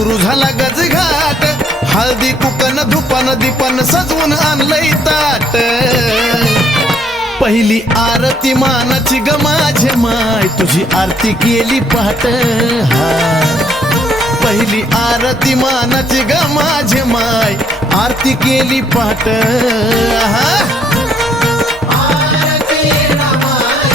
सुरू झाला गजघाट हळदी कुकन धुपन दिपन सजवून आणलंय ताट. पहिली आरती मानाची ग माझे माय तुझी आरती केली पाट पहिली आरती मानाची ग माझे माय आरती केली पाट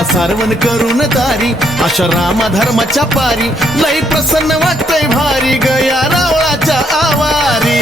मला सारवण करून दारी. अशा रामा धर्माच्या पारी. लई प्रसन्न वाटतय भारी गया रावळाच्या आवारी.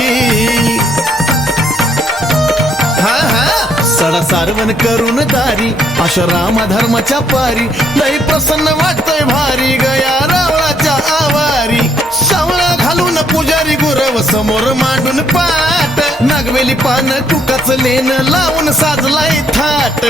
हा हा. सडा सारवण करून दारी. अशा रामा धर्माच्या पारी. लई प्रसन्न वाटतय भारी गया रावळाच्या आवारी. सावळा घालून पुजारी गुरव समोर मांडून पाट नागवेली पान कुकाच लेन लावून साजलाय थाट.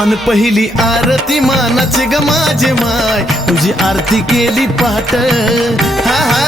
अन पहिली आरती मानाची ग माझे माय. तुझी आरती केली पाट हा हा.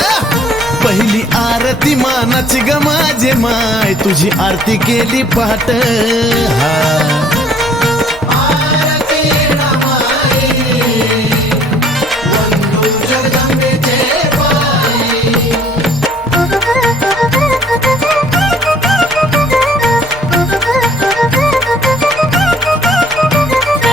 पहिली आरती मानाची ग माझे माय. तुझी आरती केली पाट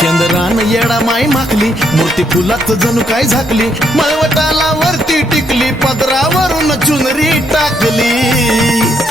हा चंद्रान येडा माखली मूर्ती फुलात जणू काय झाकली मळवटाला वरती टिकली पदरावरून चुनरी टाकली.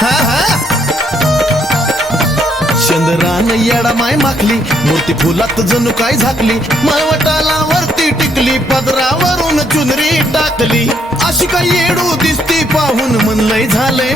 हा हा. चंद्रान येडा माय माखली मूर्ती फुलात जणू काय झाकली मळवटाला वरती टिकली पदरावरून चुनरी टाकली. अशी काही येडू दिसती पाहून म्हणलंय झालंय.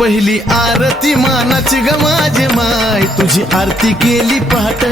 पहिली आरती मानाची ग माझे माय. तुझी आरती केली पहाट.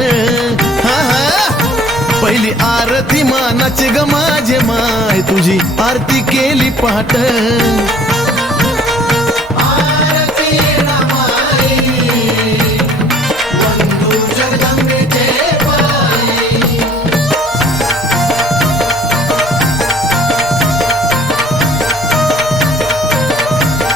हा हा. पहिली आरती मानाची ग माझे माय. तुझी आरती केली पहाट.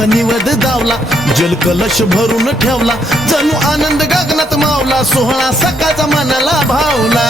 दही भाताचा निवद दावला जल कलश भरून ठेवला जणू आनंद गगनात मावला सोहळा सकाळचा मनाला भावला.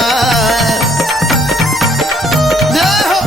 हो!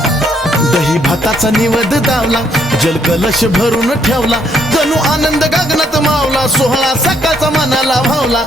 दही भाताचा निवद दावला जल कलश भरून ठेवला जणू आनंद गगनात मावला सोहळा सकाळचा मनाला भावला.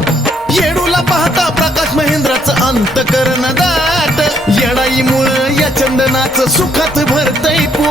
येडूला पाहता प्रकाश महेंद्राचं अंत करण दाट येडाईमुळं या चंदनाचं सुखात भरतय पोट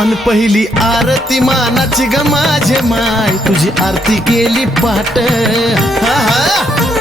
अन पहिली आरती मानाची ग माझे माय. तुझी आरती केली पाट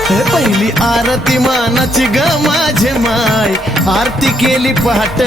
हे पहिली आरती मानाची ग माझे माय. आरती केली पाट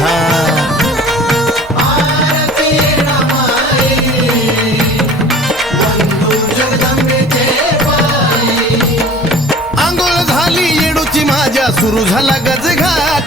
हा. आंघोळ झाली येडूची माझ्या. सुरू झाला गजघाट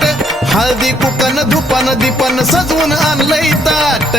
हळदी कुकन धुपन दीपन सजवून आणलंय ताट.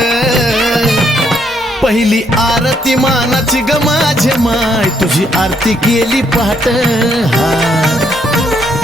पहिली आरती मानाची ग माझे माय तुझी आरती केली पाट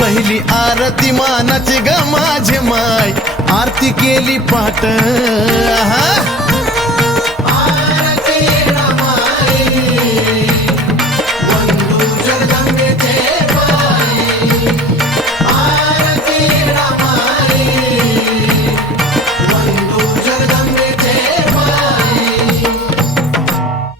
पहिली आरती मानाची ग माझे माय आरती केली पाट आरती